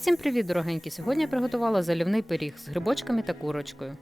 Всім привіт, дорогенькі! Сьогодні я приготувала залівний пиріг з грибочками та курочкою.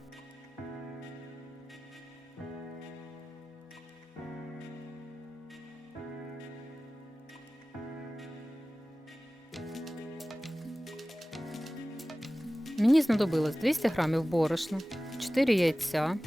Мені знадобилось 200 г борошна, 4 яйця,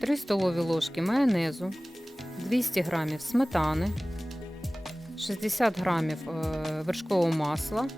3 столові ложки майонезу, 200 г сметани, 60 грамів е, вершкового масла,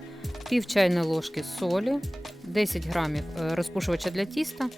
пів чайної ложки солі, 10 грамів е, розпушувача для тіста.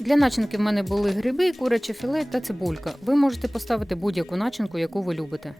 Для начинки в мене були гриби, куряче філе та цибулька. Ви можете поставити будь-яку начинку, яку ви любите.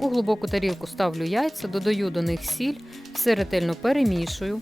У глибоку тарілку ставлю яйця, додаю до них сіль, все ретельно перемішую.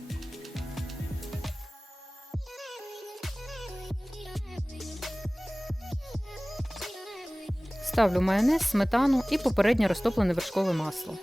Ставлю майонез, сметану і попередньо розтоплене вершкове масло.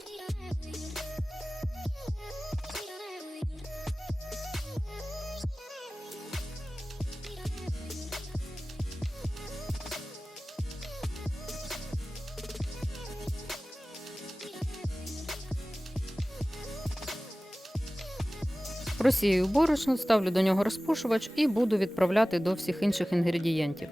Просію борошно, ставлю до нього розпушувач і буду відправляти до всіх інших інгредієнтів.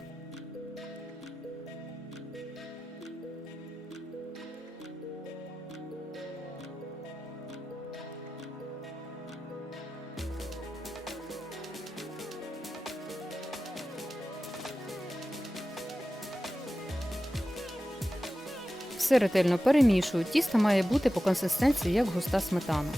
Все ретельно перемішую. Тісто має бути по консистенції як густа сметана.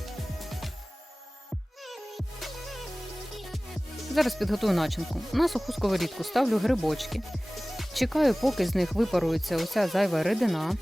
Зараз підготую начинку. На суху сковорідку ставлю грибочки. Чекаю, поки з них випарується оця зайва рідина.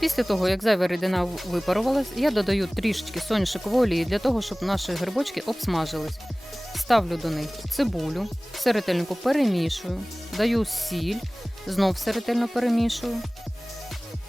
Після того, як зайва рідина випарувалась, я додаю трішечки соняшникової олії для того, щоб наші грибочки обсмажились. Ставлю до них цибулю, все перемішую, даю сіль, знов все ретельно перемішую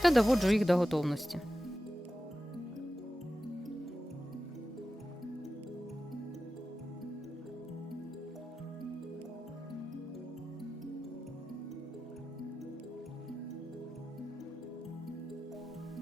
та доводжу їх до готовності.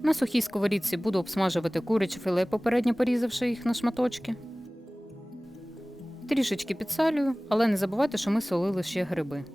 На сухій сковорідці буду обсмажувати куряче філе, попередньо порізавши їх на шматочки. Трішечки підсалюю, але не забувайте, що ми солили ще гриби.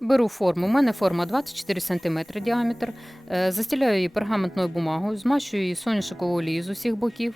Беру форму. У мене форма 24 см діаметр. Е, Застіляю її пергаментною бумагою, змащую її соняшниковою олією з усіх боків.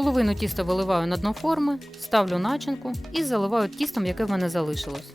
Половину тіста виливаю на дно форми, ставлю начинку і заливаю тістом, яке в мене залишилось.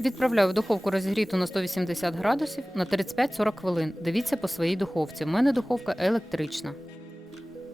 Відправляю в духовку розігріту на 180 градусів на 35-40 хвилин. Дивіться по своїй духовці. У мене духовка електрична.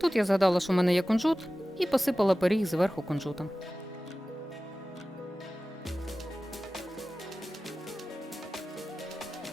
Тут я згадала, що в мене є кунжут, і посипала пиріг зверху кунжутом.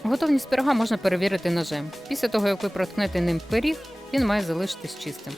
Готовність пирога можна перевірити ножем. Після того, як ви проткнете ним пиріг, він має залишитись чистим.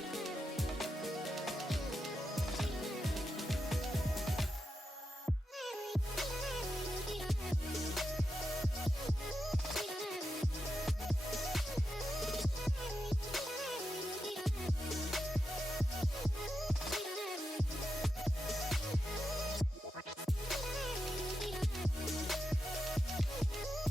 Oh,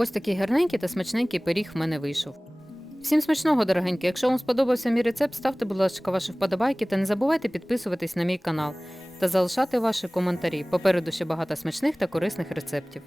Ось такий гарненький та смачненький пиріг в мене вийшов. Всім смачного, дорогенькі! Якщо вам сподобався мій рецепт, ставте, будь ласка, ваші вподобайки та не забувайте підписуватись на мій канал та залишати ваші коментарі. Попереду ще багато смачних та корисних рецептів.